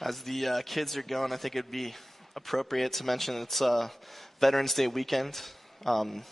As the uh, kids are going, I think it'd be appropriate to mention it's uh, Veterans Day weekend. Um,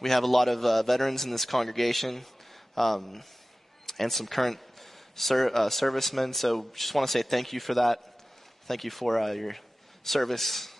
we have a lot of uh, veterans in this congregation um, and some current ser- uh, servicemen. So just want to say thank you for that. Thank you for uh, your service.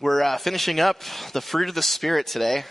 We're uh, finishing up the fruit of the Spirit today,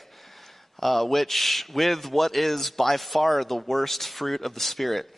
uh, which, with what is by far the worst fruit of the Spirit.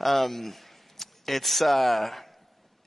Um, it's, uh,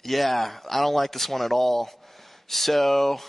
yeah, I don't like this one at all. So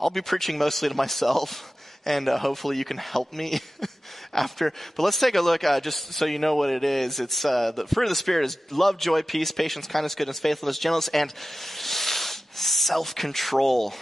I'll be preaching mostly to myself, and uh, hopefully you can help me after. But let's take a look, uh, just so you know what it is. It's uh, the fruit of the Spirit is love, joy, peace, patience, kindness, goodness, faithfulness, gentleness, and self-control.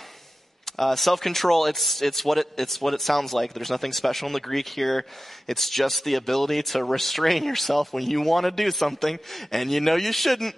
Uh, self-control, it's, it's what it, it's what it sounds like. There's nothing special in the Greek here. It's just the ability to restrain yourself when you want to do something and you know you shouldn't.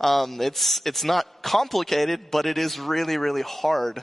Um, it's, it's not complicated, but it is really, really hard.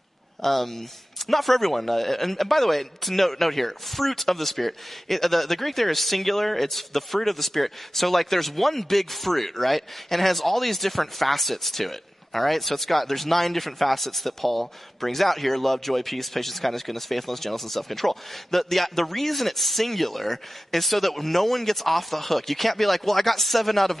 Um, not for everyone. Uh, and, and, by the way, to note, note here, fruit of the Spirit. It, the, the Greek there is singular. It's the fruit of the Spirit. So like there's one big fruit, right? And it has all these different facets to it. All right, so it's got there's nine different facets that Paul brings out here: love, joy, peace, patience, kindness, goodness, faithfulness, gentleness, and self-control. The the the reason it's singular is so that no one gets off the hook. You can't be like, well, I got seven out of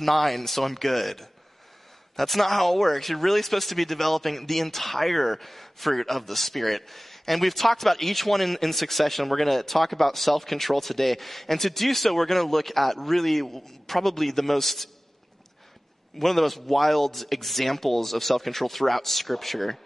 nine, so I'm good. That's not how it works. You're really supposed to be developing the entire fruit of the Spirit. And we've talked about each one in, in succession. We're going to talk about self-control today. And to do so, we're going to look at really probably the most one of the most wild examples of self-control throughout scripture.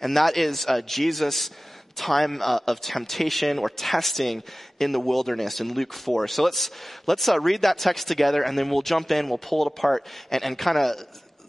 And that is uh, Jesus' time uh, of temptation or testing in the wilderness in Luke 4. So let's, let's uh, read that text together and then we'll jump in, we'll pull it apart and, and kind of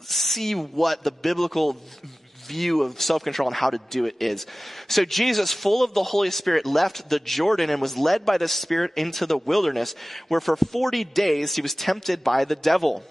see what the biblical view of self-control and how to do it is. So Jesus, full of the Holy Spirit, left the Jordan and was led by the Spirit into the wilderness where for 40 days he was tempted by the devil.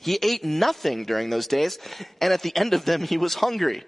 He ate nothing during those days, and at the end of them, he was hungry.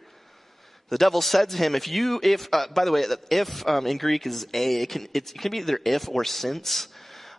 The devil said to him, if you, if, uh, by the way, if um, in Greek is a, it can, it can be either if or since.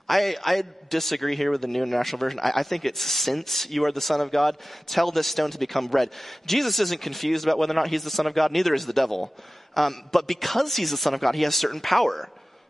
I, I disagree here with the New International Version. I, I, think it's since you are the Son of God, tell this stone to become bread. Jesus isn't confused about whether or not he's the Son of God, neither is the devil. Um, but because he's the Son of God, he has certain power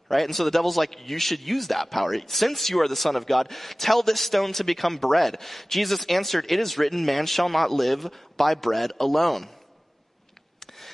right? And so the devil's like, you should use that power. Since you are the son of God, tell this stone to become bread. Jesus answered, it is written, man shall not live by bread alone.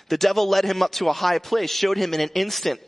The devil led him up to a high place, showed him in an instant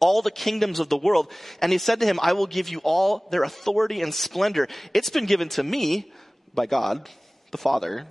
all the kingdoms of the world, and he said to him, I will give you all their authority and splendor. It's been given to me by God, the Father,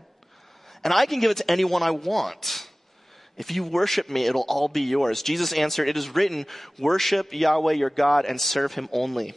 and I can give it to anyone I want. If you worship me, it'll all be yours. Jesus answered, it is written, worship Yahweh your God and serve him only.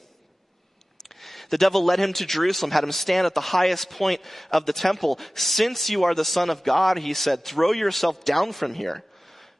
The devil led him to Jerusalem, had him stand at the highest point of the temple. Since you are the son of God, he said, throw yourself down from here.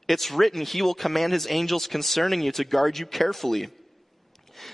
It's written, he will command his angels concerning you to guard you carefully.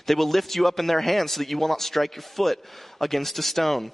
They will lift you up in their hands so that you will not strike your foot against a stone.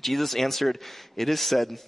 Jesus answered, it is said,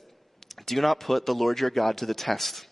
do not put the Lord your God to the test.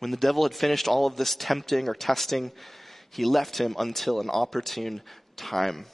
When the devil had finished all of this tempting or testing, he left him until an opportune time.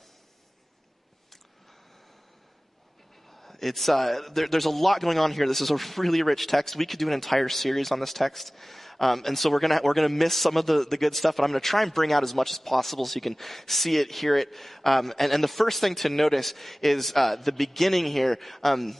It's uh, there, there's a lot going on here. This is a really rich text. We could do an entire series on this text. Um, and so we're gonna we're gonna miss some of the, the good stuff, but I'm gonna try and bring out as much as possible so you can see it, hear it. Um, and, and the first thing to notice is uh, the beginning here. Um,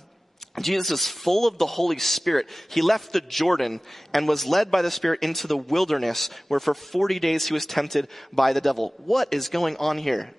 Jesus is full of the Holy Spirit. He left the Jordan and was led by the Spirit into the wilderness where for 40 days he was tempted by the devil. What is going on here?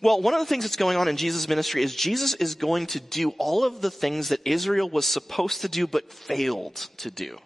Well, one of the things that's going on in Jesus' ministry is Jesus is going to do all of the things that Israel was supposed to do but failed to do.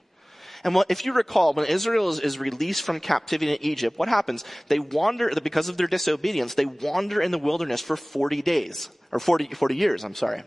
And if you recall, when Israel is, is, released from captivity in Egypt, what happens? They wander, because of their disobedience, they wander in the wilderness for 40 days, or 40, 40 years, I'm sorry.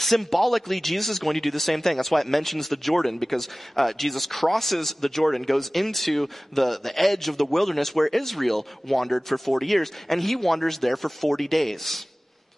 Symbolically, Jesus is going to do the same thing. That's why it mentions the Jordan, because uh, Jesus crosses the Jordan, goes into the, the edge of the wilderness where Israel wandered for 40 years, and he wanders there for 40 days.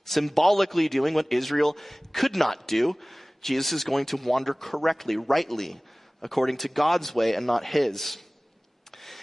Symbolically doing what Israel could not do, Jesus is going to wander correctly, rightly, according to God's way and not his.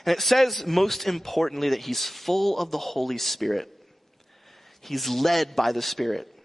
And it says, most importantly, that he's full of the Holy Spirit. He's led by the Spirit.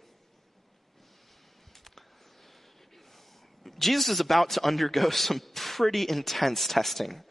Jesus is about to undergo some pretty intense testing.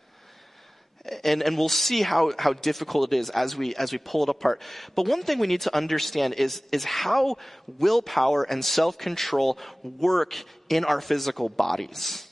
And, and we'll see how, how difficult it is as we, as we pull it apart. But one thing we need to understand is, is how willpower and self-control work in our physical bodies.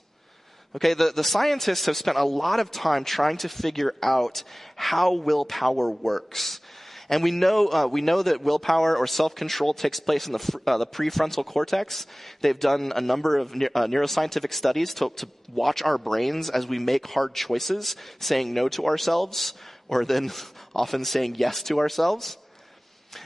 Okay, the, the scientists have spent a lot of time trying to figure out how willpower works. And we know, uh, we know that willpower or self-control takes place in the, uh, the prefrontal cortex. They've done a number of ne- uh, neuroscientific studies to, to watch our brains as we make hard choices, saying no to ourselves, or then often saying yes to ourselves.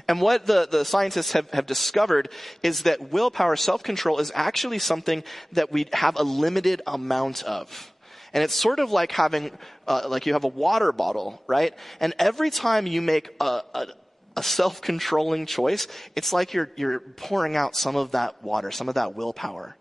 And what the, the scientists have, have discovered is that willpower, self-control is actually something that we have a limited amount of. And it's sort of like having, uh, like you have a water bottle, right? And every time you make a, a, a self-controlling choice, it's like you're, you're pouring out some of that water, some of that willpower.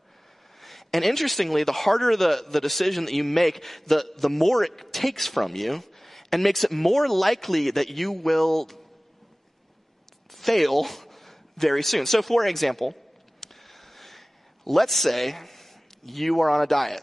And interestingly, the harder the, the decision that you make, the, the more it takes from you and makes it more likely that you will fail very soon. So for example, let's say you are on a diet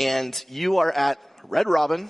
and you are at Red Robin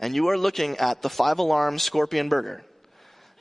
and you are looking at the five alarm scorpion burger.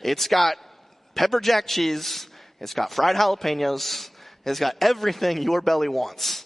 It's got pepper jack cheese. It's got fried jalapenos. It's got everything your belly wants.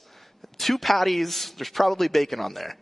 Two patties. There's probably bacon on there.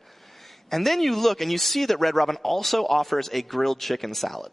And then you look and you see that Red Robin also offers a grilled chicken salad.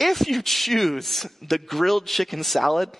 If you choose the grilled chicken salad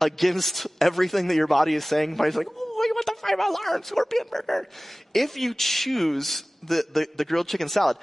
against everything that your body is saying, body's like, oh, you want the five alarm scorpion burger. If you choose the, the, the grilled chicken salad,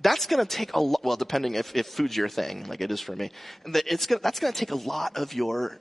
that's going to take a lot, well, depending if, if food's your thing, like it is for me, it's gonna, that's going to take a lot of your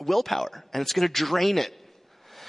willpower and it's going to drain it.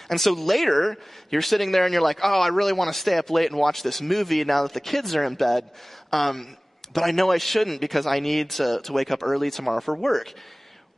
And so later, you're sitting there and you're like, oh, I really want to stay up late and watch this movie now that the kids are in bed. Um, but I know I shouldn't because I need to, to wake up early tomorrow for work.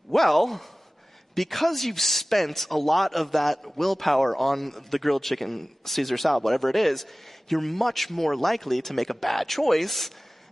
Well, because you've spent a lot of that willpower on the grilled chicken Caesar salad, whatever it is, you're much more likely to make a bad choice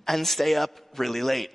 and stay up really late.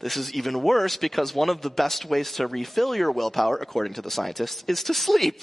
This is even worse because one of the best ways to refill your willpower, according to the scientists, is to sleep.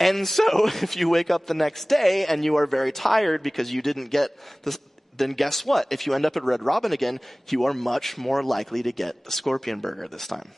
And so, if you wake up the next day and you are very tired because you didn't get the, then guess what? If you end up at Red Robin again, you are much more likely to get the scorpion burger this time.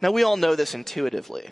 Now we all know this intuitively.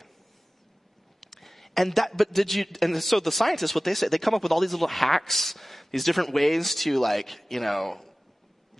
And that, but did you, and so the scientists, what they say, they come up with all these little hacks, these different ways to like, you know,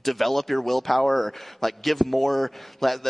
develop your willpower or like give more like,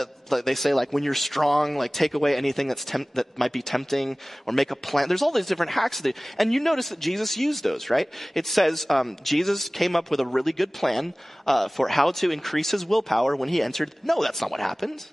they say like when you're strong like take away anything that's temp- that might be tempting or make a plan. There's all these different hacks that and you notice that jesus used those right? It says um, jesus came up with a really good plan uh, for how to increase his willpower when he entered. No that's not what happened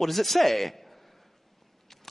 what does it say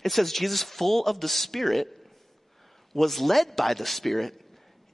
it says jesus full of the spirit was led by the spirit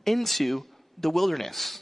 into the wilderness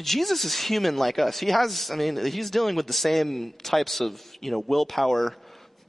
Jesus is human like us. He has, I mean, he's dealing with the same types of, you know, willpower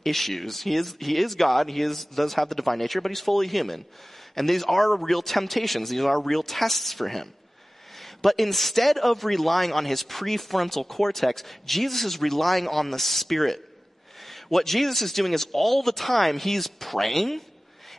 issues. He is, he is God. He is, does have the divine nature, but he's fully human. And these are real temptations. These are real tests for him. But instead of relying on his prefrontal cortex, Jesus is relying on the Spirit. What Jesus is doing is all the time he's praying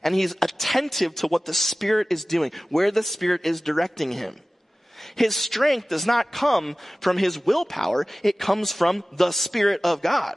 and he's attentive to what the Spirit is doing, where the Spirit is directing him. His strength does not come from his willpower, it comes from the Spirit of God.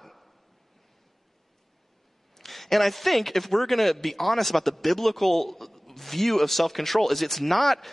And I think if we're going to be honest about the biblical view of self-control is it's not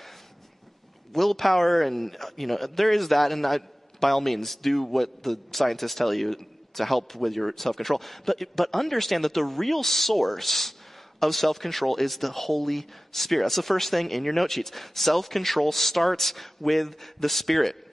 willpower and you know there is that and I, by all means do what the scientists tell you to help with your self-control but but understand that the real source of self-control is the Holy Spirit. That's the first thing in your note sheets. Self-control starts with the Spirit.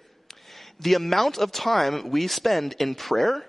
The amount of time we spend in prayer,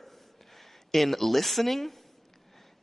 in listening,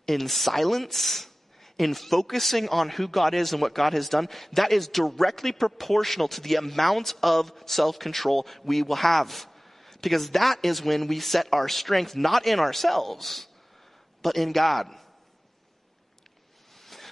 in silence, in focusing on who God is and what God has done, that is directly proportional to the amount of self-control we will have. Because that is when we set our strength not in ourselves, but in God.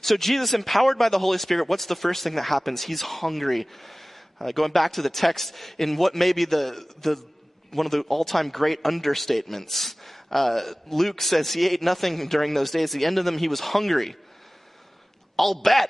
So Jesus, empowered by the Holy Spirit, what's the first thing that happens? He's hungry. Uh, going back to the text in what may be the, the, one of the all-time great understatements. Uh, Luke says he ate nothing during those days. At the end of them, he was hungry. I'll bet.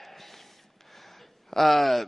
Uh,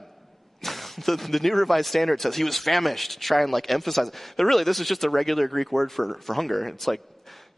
the, the, New Revised Standard says he was famished try and like emphasize it. But really, this is just a regular Greek word for, for hunger. It's like,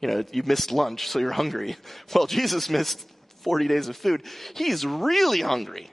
you know, you missed lunch, so you're hungry. Well, Jesus missed 40 days of food. He's really hungry.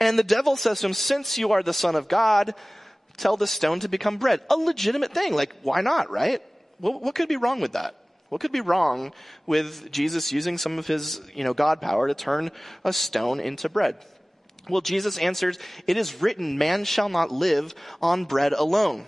And the devil says to him, since you are the son of God, tell the stone to become bread. A legitimate thing. Like, why not, right? What, what could be wrong with that? What could be wrong with Jesus using some of his, you know, God power to turn a stone into bread? Well, Jesus answers, it is written, man shall not live on bread alone.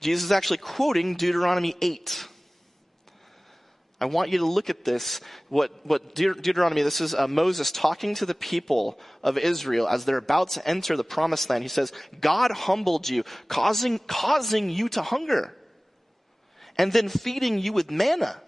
Jesus is actually quoting Deuteronomy 8. I want you to look at this. What, what Deuteronomy, this is uh, Moses talking to the people of Israel as they're about to enter the promised land. He says, God humbled you, causing, causing you to hunger, and then feeding you with manna,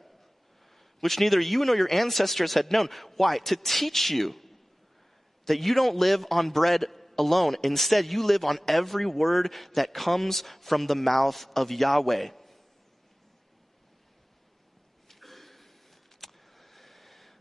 which neither you nor your ancestors had known. Why? To teach you that you don't live on bread alone. Instead, you live on every word that comes from the mouth of Yahweh.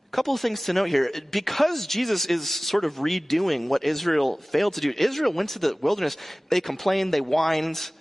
A couple of things to note here. Because Jesus is sort of redoing what Israel failed to do, Israel went to the wilderness, they complained, they whined,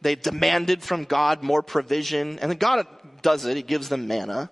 they demanded from God more provision, and then God does it, He gives them manna.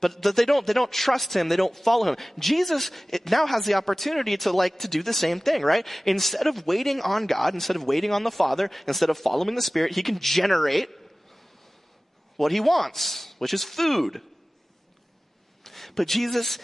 But they don't, they don't trust Him, they don't follow Him. Jesus now has the opportunity to like, to do the same thing, right? Instead of waiting on God, instead of waiting on the Father, instead of following the Spirit, He can generate what He wants, which is food. But Jesus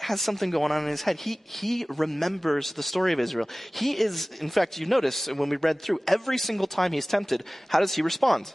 has something going on in his head. He, he remembers the story of Israel. He is, in fact, you notice when we read through, every single time he's tempted, how does he respond?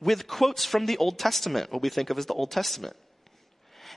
With quotes from the Old Testament, what we think of as the Old Testament.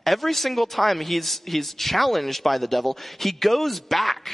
Every single time he's, he's challenged by the devil, he goes back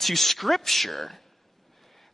to scripture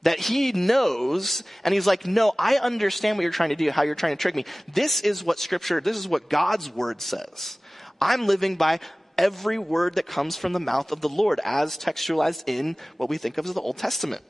that he knows and he's like, no, I understand what you're trying to do, how you're trying to trick me. This is what scripture, this is what God's word says. I'm living by every word that comes from the mouth of the Lord as textualized in what we think of as the Old Testament.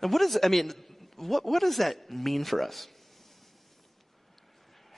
And what is, I mean, what, what does that mean for us?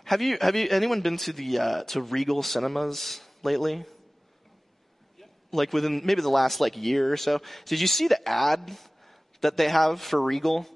Have you, have you, anyone been to the, uh, to Regal cinemas lately? Like within maybe the last like year or so. Did you see the ad that they have for Regal?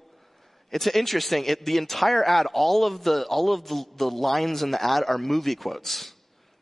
It's interesting. It, the entire ad, all of the all of the, the, lines in the ad are movie quotes.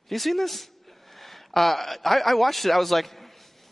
Have you seen this? Uh, I, I watched it. I was like,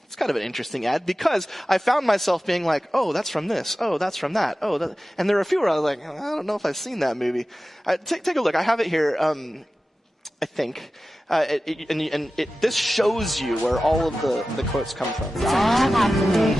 it's kind of an interesting ad because I found myself being like, oh, that's from this. Oh, that's from that. Oh, that. and there are a few where I was like, I don't know if I've seen that movie. Uh, take, take a look. I have it here. Um, I think. Uh, it, it, and, and it, this shows you where all of the, the quotes come from.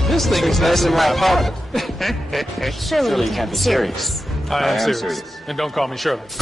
This thing is nice in my pocket. Surely you can't be serious. I am, I am serious. serious. And don't call me Shirley. So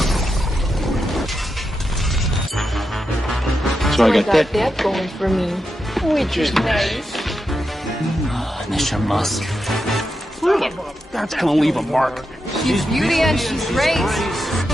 I got, got that. that going for me, which is nice. Oh, and your muscle. That's gonna leave a mark. She's beauty and she's grace.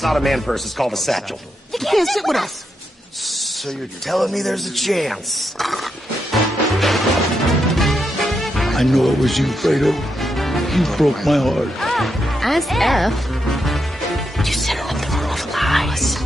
It's not a man purse, it's called a satchel. You can't sit with us. So you're telling me there's a chance? I know it was you, Fredo. You broke my heart. As F. You set her up the room of lies.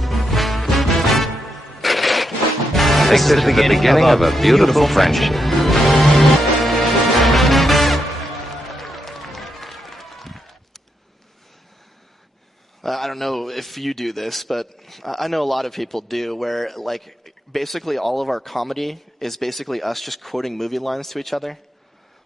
This is the beginning of a beautiful friendship. Don't know if you do this, but I know a lot of people do where like basically all of our comedy is basically us just quoting movie lines to each other.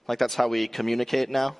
Like that's how we communicate now.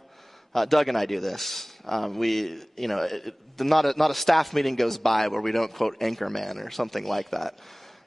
Uh, Doug and I do this. Um, we, you know, it, not a, not a staff meeting goes by where we don't quote Anchorman or something like that.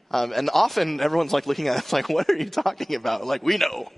Um, and often everyone's like looking at us like, what are you talking about? Like, we know.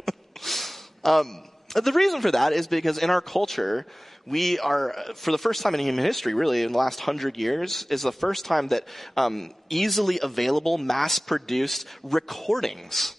um, the reason for that is because in our culture, we are, for the first time in human history, really, in the last hundred years, is the first time that um, easily available, mass-produced recordings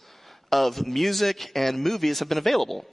of music and movies have been available.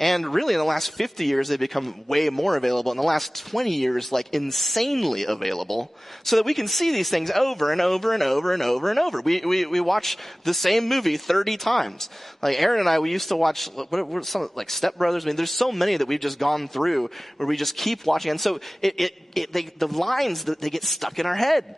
And really in the last 50 years, they've become way more available. In the last 20 years, like insanely available so that we can see these things over and over and over and over and over. We, we, we watch the same movie 30 times. Like Aaron and I, we used to watch, what, what some, like Step Brothers. I mean, there's so many that we've just gone through where we just keep watching. And so it, it, it they, the lines, they get stuck in our head.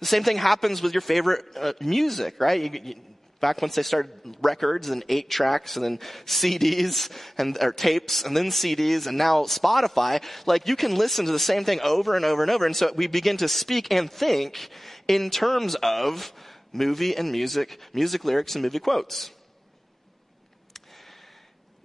The same thing happens with your favorite uh, music, right? You, you, back once they started records and eight tracks and then CDs and or tapes and then CDs and now Spotify, like you can listen to the same thing over and over and over. And so we begin to speak and think in terms of movie and music, music lyrics and movie quotes.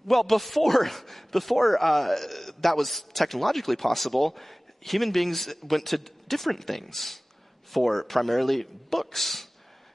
Well, before, before uh, that was technologically possible, human beings went to different things for primarily books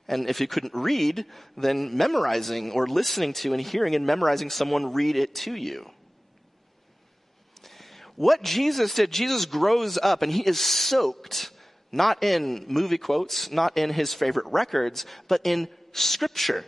and if you couldn't read, then memorizing or listening to and hearing and memorizing someone read it to you. What Jesus did, Jesus grows up and he is soaked, not in movie quotes, not in his favorite records, but in scripture.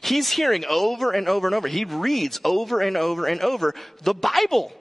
He's hearing over and over and over. He reads over and over and over the Bible.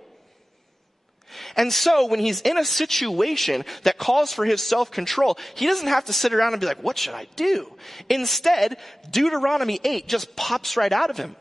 And so when he's in a situation that calls for his self-control, he doesn't have to sit around and be like, what should I do? Instead, Deuteronomy 8 just pops right out of him.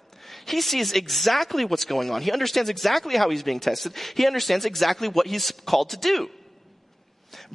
He sees exactly what's going on. He understands exactly how he's being tested. He understands exactly what he's called to do.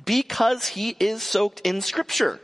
Because he is soaked in scripture.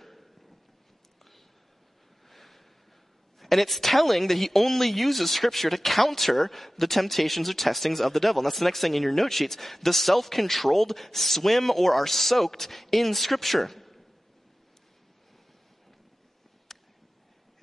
And it's telling that he only uses scripture to counter the temptations or testings of the devil. And that's the next thing in your note sheets. The self-controlled swim or are soaked in scripture.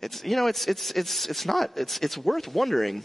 It's, you know, it's, it's, it's, it's not, it's, it's worth wondering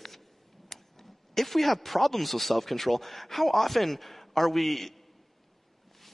if we have problems with self-control, how often are we,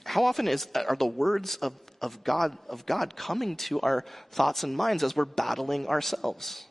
how often is, are the words of of God, of God coming to our thoughts and minds as we're battling ourselves.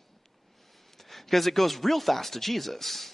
Because it goes real fast to Jesus.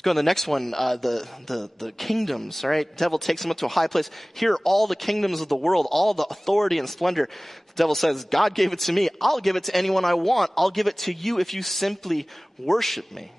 Let's go to the next one, uh, the, the, the kingdoms, all right? devil takes them up to a high place. Here all the kingdoms of the world, all the authority and splendor. The devil says, God gave it to me. I'll give it to anyone I want. I'll give it to you if you simply worship me.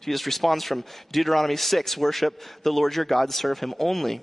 Jesus responds from Deuteronomy 6, worship the Lord your God, serve him only.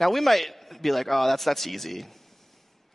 Now we might be like, oh, that's, that's easy.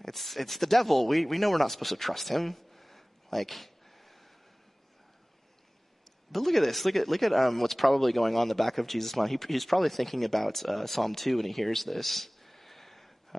It's, it's the devil. We, we know we're not supposed to trust him. Like, but look at this. Look at, look at, um, what's probably going on in the back of Jesus' mind. He, he's probably thinking about, uh, Psalm 2 when he hears this.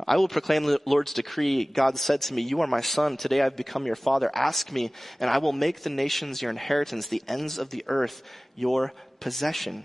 I will proclaim the Lord's decree. God said to me, you are my son. Today I've become your father. Ask me and I will make the nations your inheritance, the ends of the earth your possession.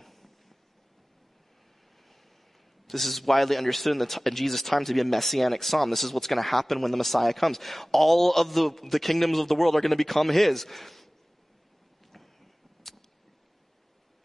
This is widely understood in, t- in Jesus' time to be a messianic psalm. This is what's going to happen when the Messiah comes. All of the, the kingdoms of the world are going to become his.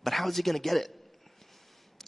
But how is he going to get it?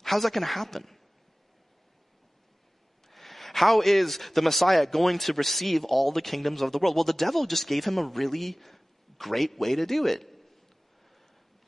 How's that going to happen? How is the Messiah going to receive all the kingdoms of the world? Well, the devil just gave him a really great way to do it.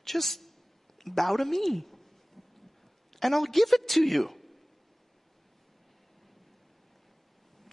Just bow to me and I'll give it to you.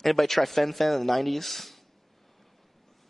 Anybody try fen-phen in the 90s?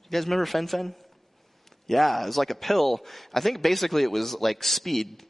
You guys remember fen-phen? Yeah, it was like a pill. I think basically it was like speed.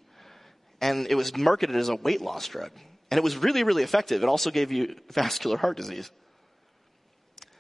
And it was marketed as a weight loss drug. And it was really, really effective. It also gave you vascular heart disease.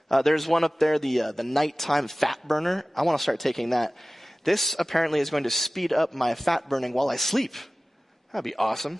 Uh, there's one up there, the uh, the nighttime fat burner. I want to start taking that. This apparently is going to speed up my fat burning while I sleep. That'd be awesome.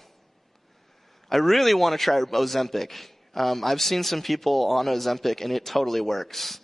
I really want to try Ozempic. Um, I've seen some people on Ozempic and it totally works.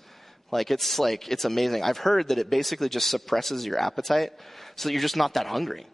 Like it's like it's amazing. I've heard that it basically just suppresses your appetite so that you're just not that hungry.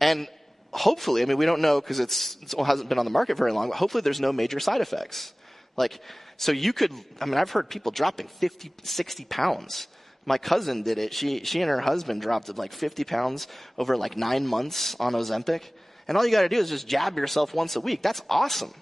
And hopefully, I mean, we don't know because it's, it hasn't been on the market very long, but hopefully there's no major side effects. Like, so you could, I mean, I've heard people dropping 50, 60 pounds. My cousin did it. She, she and her husband dropped like 50 pounds over like nine months on Ozempic. And all you gotta do is just jab yourself once a week. That's awesome.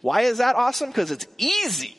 Why is that awesome? Because it's easy.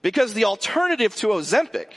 Because the alternative to Ozempic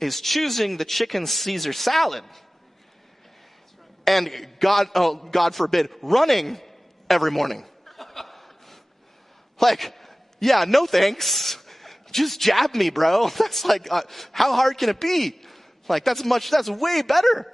is choosing the chicken Caesar salad and God, oh, God forbid, running every morning. Like, yeah, no thanks. just jab me, bro. That's like, uh, how hard can it be? Like, that's much, that's way better.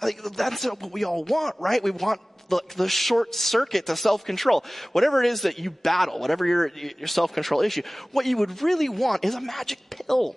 Like, that's what we all want, right? We want the, the short circuit to self-control. Whatever it is that you battle, whatever your, your self-control issue, what you would really want is a magic pill.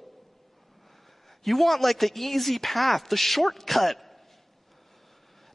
You want like the easy path, the shortcut.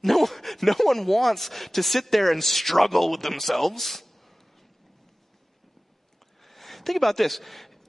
No, no one wants to sit there and struggle with themselves. Think about this.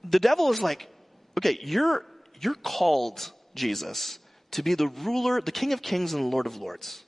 The devil is like, okay, you're, you're called, Jesus, to be the ruler, the King of Kings and the Lord of Lords.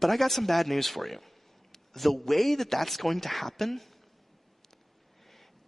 But I got some bad news for you. The way that that's going to happen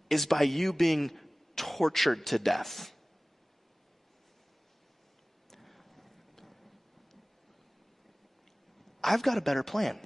is by you being tortured to death. I've got a better plan.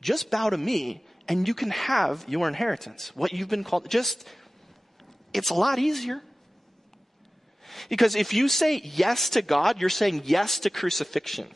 Just bow to me and you can have your inheritance. What you've been called, just, it's a lot easier. Because if you say yes to God, you're saying yes to crucifixion.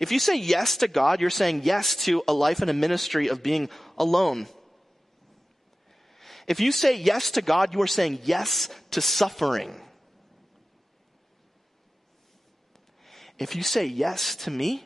If you say yes to God, you're saying yes to a life and a ministry of being alone. If you say yes to God, you are saying yes to suffering. If you say yes to me,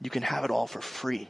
you can have it all for free.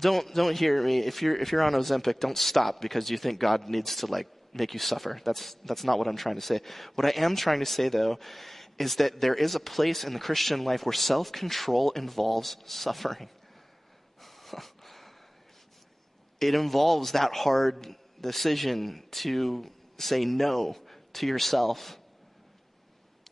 Don't, don't hear me. If you're, if you're on Ozempic, don't stop because you think God needs to like make you suffer. That's, that's not what I'm trying to say. What I am trying to say though is that there is a place in the Christian life where self-control involves suffering. it involves that hard decision to say no to yourself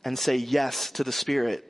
and say yes to the Spirit.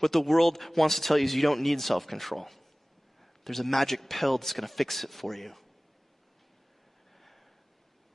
What the world wants to tell you is you don't need self control. There's a magic pill that's going to fix it for you.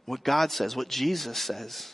What God says, what Jesus says,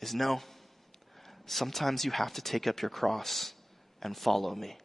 is no. Sometimes you have to take up your cross and follow me.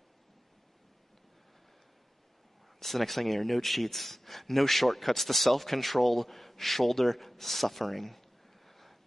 It's the next thing in your note sheets. No shortcuts. The self-controlled shoulder suffering.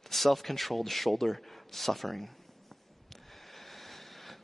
The self-controlled shoulder suffering.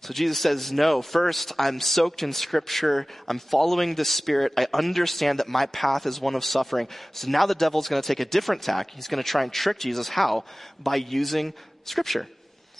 So Jesus says, no, first, I'm soaked in scripture. I'm following the spirit. I understand that my path is one of suffering. So now the devil's going to take a different tack. He's going to try and trick Jesus. How? By using scripture.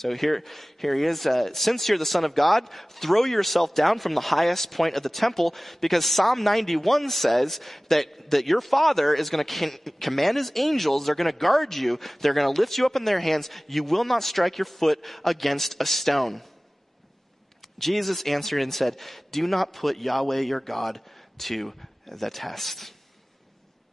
So here, here he is. Uh, Since you're the son of God, throw yourself down from the highest point of the temple because Psalm 91 says that, that your father is going to command his angels. They're going to guard you. They're going to lift you up in their hands. You will not strike your foot against a stone. Jesus answered and said, do not put Yahweh your God to the test.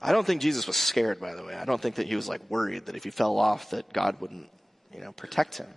I don't think Jesus was scared, by the way. I don't think that he was like worried that if he fell off that God wouldn't, you know, protect him.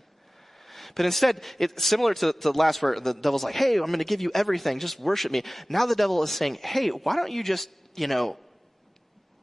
But instead, it's similar to, the last where the devil's like, hey, I'm going to give you everything. Just worship me. Now the devil is saying, hey, why don't you just, you know,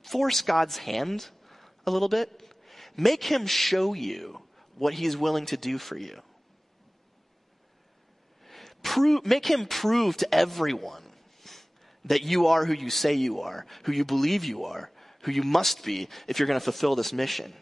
force God's hand a little bit? Make him show you what he's willing to do for you. Prove, make him prove to everyone that you are who you say you are, who you believe you are, who you must be if you're going to fulfill this mission.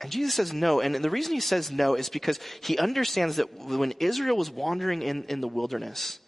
And Jesus says no. And the reason he says no is because he understands that when Israel was wandering in, in the wilderness,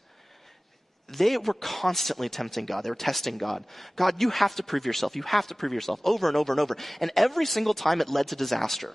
they were constantly tempting God. They were testing God. God, you have to prove yourself. You have to prove yourself over and over and over. And every single time it led to disaster.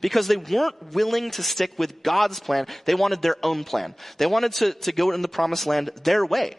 Because they weren't willing to stick with God's plan. They wanted their own plan. They wanted to, to go in the promised land their way.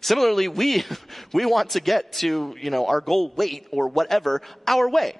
Similarly, we, we want to get to, you know, our goal weight or whatever our way.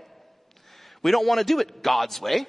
We don't want to do it God's way.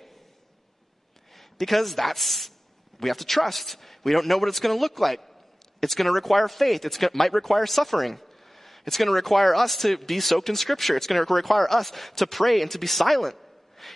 Because that's, we have to trust. We don't know what it's going to look like. It's going to require faith. It might require suffering. It's going to require us to be soaked in scripture. It's going to require us to pray and to be silent.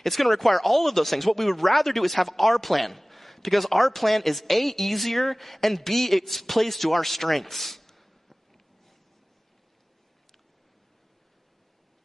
It's going to require all of those things. What we would rather do is have our plan. Because our plan is A, easier, and B, it's plays to our strengths.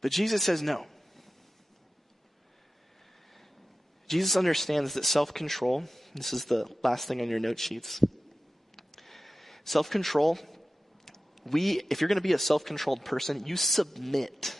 But Jesus says no. Jesus understands that self-control this is the last thing on your note sheets. Self control we, if you're going to be a self-controlled person, you submit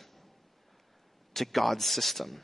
to God's system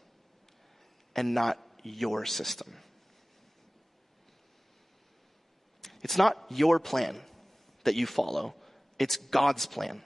and not your system. It's not your plan that you follow. It's God's plan.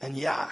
And yeah,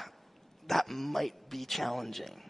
that might be challenging.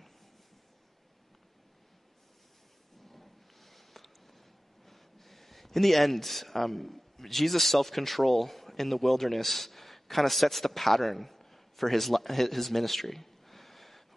In the end, um, Jesus' self-control in the wilderness kind of sets the pattern for his, his ministry.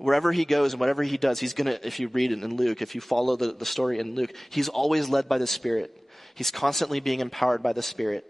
Wherever he goes and whatever he does, he's gonna, if you read it in Luke, if you follow the, the story in Luke, he's always led by the Spirit. He's constantly being empowered by the Spirit.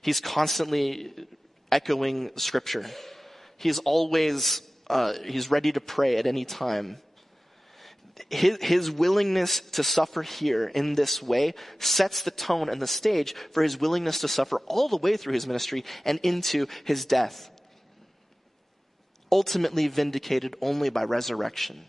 He's constantly echoing scripture. He's always, uh, he's ready to pray at any time. His, his willingness to suffer here in this way sets the tone and the stage for his willingness to suffer all the way through his ministry and into his death. Ultimately vindicated only by resurrection.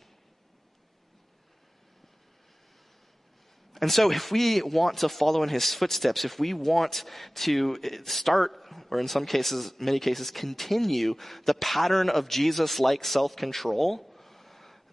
And so if we want to follow in his footsteps, if we want to start, or in some cases, many cases, continue the pattern of Jesus-like self-control,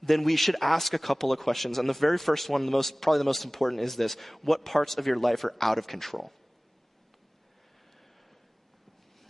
then we should ask a couple of questions. And the very first one, the most, probably the most important is this. What parts of your life are out of control?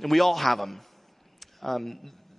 And we all have them. Um,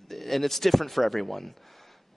and it's different for everyone.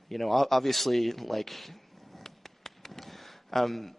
You know, obviously, like, um,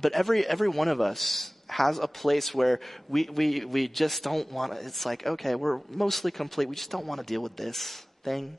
but every, every one of us has a place where we, we, we just don't want it's like, okay, we're mostly complete. We just don't want to deal with this thing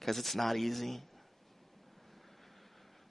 because it's not easy.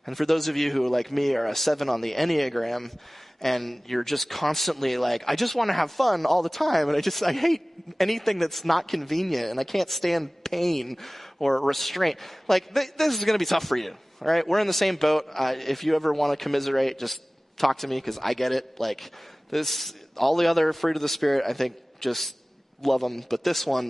And for those of you who, like me, are a seven on the Enneagram, and you're just constantly like, I just want to have fun all the time, and I just, I hate anything that's not convenient, and I can't stand pain or restraint. Like, th- this is going to be tough for you, all right? We're in the same boat. Uh, if you ever want to commiserate, just talk to me because I get it. Like, this, all the other fruit of the Spirit, I think, just love them. But this one,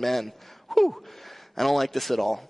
man, whew, I don't like this at all.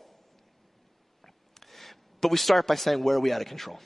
But we start by saying, where are we out of control?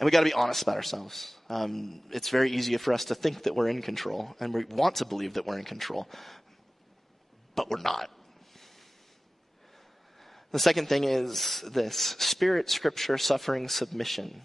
And we got to be honest about ourselves. Um, it's very easy for us to think that we're in control, and we want to believe that we're in control, but we're not. The second thing is this spirit, scripture, suffering, submission.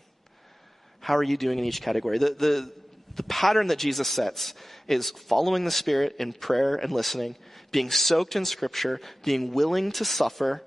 How are you doing in each category? The, the, the pattern that Jesus sets is following the Spirit in prayer and listening, being soaked in scripture, being willing to suffer,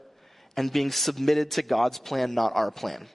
and being submitted to God's plan, not our plan.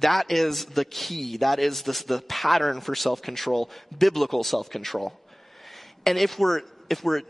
That is the key. That is the, the pattern for self-control, biblical self-control. And if we're, if we're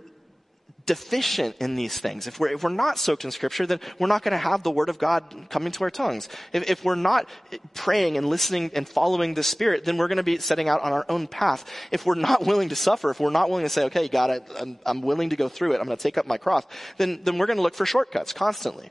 deficient in these things. If we're, if we're not soaked in scripture, then we're not going to have the word of God coming to our tongues. If, if we're not praying and listening and following the spirit, then we're going to be setting out on our own path. If we're not willing to suffer, if we're not willing to say, okay, God, I, I'm, I'm willing to go through it, I'm going to take up my cross, then, then we're going to look for shortcuts constantly.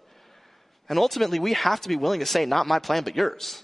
And ultimately, we have to be willing to say, not my plan, but yours.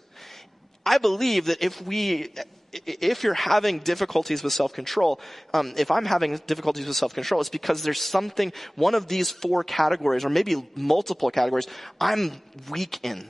I believe that if we if you're having difficulties with self-control, um, if I'm having difficulties with self-control, it's because there's something, one of these four categories, or maybe multiple categories, I'm weak in.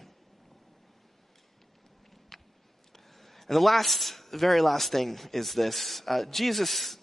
And the last, very last thing is this. Uh, Jesus,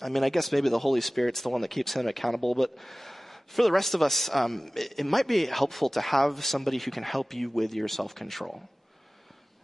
I mean, I guess maybe the Holy Spirit's the one that keeps him accountable, but for the rest of us, um, it, it, might be helpful to have somebody who can help you with your self-control.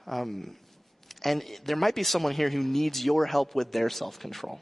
Um, and there might be someone here who needs your help with their self-control.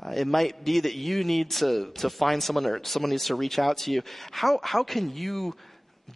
Uh, it might be that you need to, to find someone or someone needs to reach out to you. How, how can you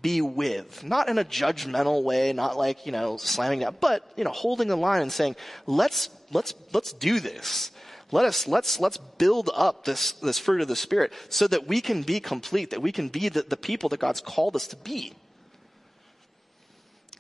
be with? Not in a judgmental way, not like, you know, slamming down, but, you know, holding the line and saying, let's, let's, let's do this. Let us, let's, let's build up this, this fruit of the Spirit so that we can be complete, that we can be the, the people that God's called us to be.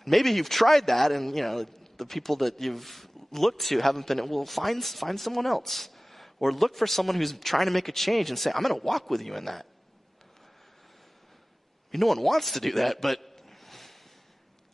Maybe you've tried that and, you know, the people that you've looked to haven't been, well, find, find someone else. Or look for someone who's trying to make a change and say, I'm going to walk with you in that. I mean, no one wants to do that, but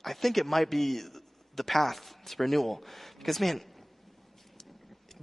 I think it might be the path to renewal. Because, man,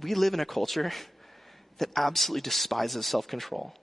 we live in a culture that absolutely despises self control.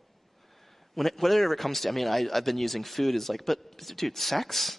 When it, whatever it comes to, I mean, I, have been using food as like, but dude, sex?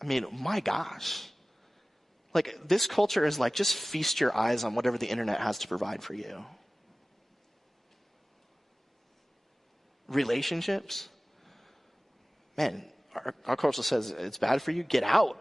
I mean, my gosh. Like, this culture is like, just feast your eyes on whatever the internet has to provide for you. Relationships? Man, our, our culture says it's bad for you, get out.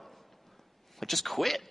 Like, just quit.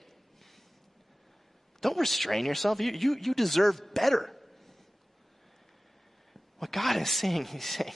Don't restrain yourself. You, you, you deserve better. What God is saying, He's saying,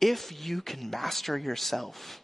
if you can master yourself,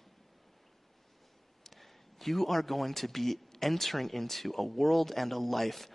you are going to be entering into a world and a life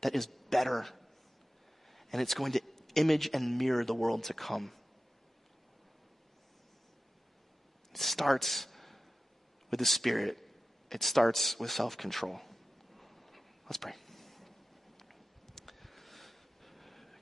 that is better. And it's going to image and mirror the world to come. It starts with the Spirit, it starts with self control. Let's pray.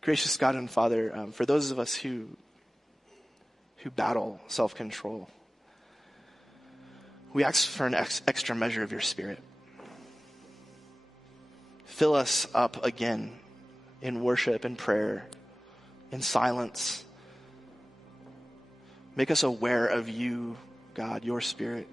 Gracious God and Father, um, for those of us who, who battle self control, we ask for an ex- extra measure of your Spirit. Fill us up again in worship and prayer, in silence. Make us aware of you, God, your Spirit.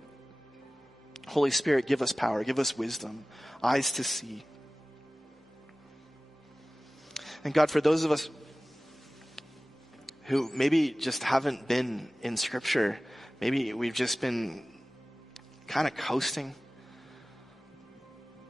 Holy Spirit, give us power, give us wisdom, eyes to see. And God, for those of us who maybe just haven't been in Scripture, maybe we've just been kind of coasting.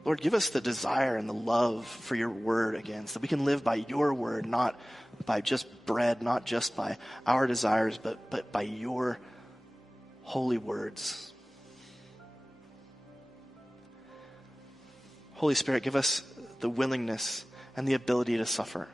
Lord, give us the desire and the love for your word again, so that we can live by your word, not by just bread, not just by our desires, but, but by your holy words. Holy Spirit, give us the willingness and the ability to suffer.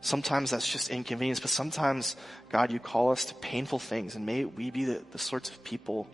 Sometimes that's just inconvenience, but sometimes, God, you call us to painful things, and may we be the, the sorts of people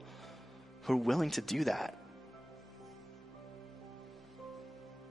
who are willing to do that.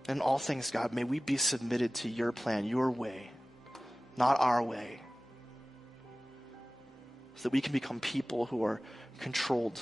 In all things, God, may we be submitted to your plan, your way, not our way, so that we can become people who are controlled,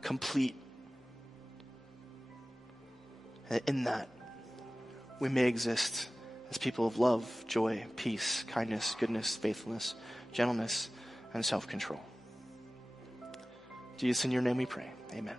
complete. In that, we may exist as people of love, joy, peace, kindness, goodness, faithfulness, gentleness, and self control. Jesus, in your name we pray. Amen.